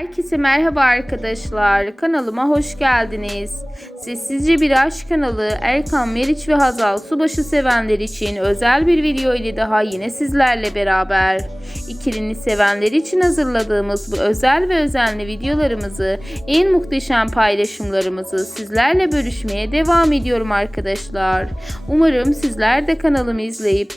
Herkese merhaba arkadaşlar. Kanalıma hoş geldiniz. Sessizce bir aşk kanalı Erkan Meriç ve Hazal Subaşı sevenler için özel bir video ile daha yine sizlerle beraber. İkilini sevenler için hazırladığımız bu özel ve özenli videolarımızı, en muhteşem paylaşımlarımızı sizlerle bölüşmeye devam ediyorum arkadaşlar. Umarım sizler de kanalımı izleyip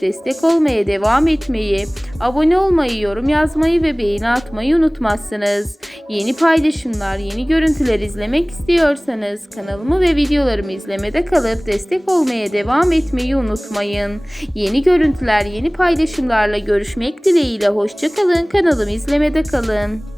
destek olmaya devam etmeyi, abone olmayı, yorum yazmayı ve beğeni atmayı unutmazsınız. Yeni paylaşımlar, yeni görüntüler izlemek istiyorsanız kanalımı ve videolarımı izlemede kalıp destek olmaya devam etmeyi unutmayın. Yeni görüntüler, yeni paylaşımlarla görüşmek dileğiyle hoşçakalın. Kanalımı izlemede kalın.